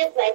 just like.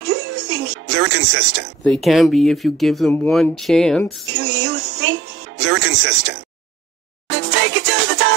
Do you think consistent. They can be if you give them one chance. do you think they're consistent. take it to the top?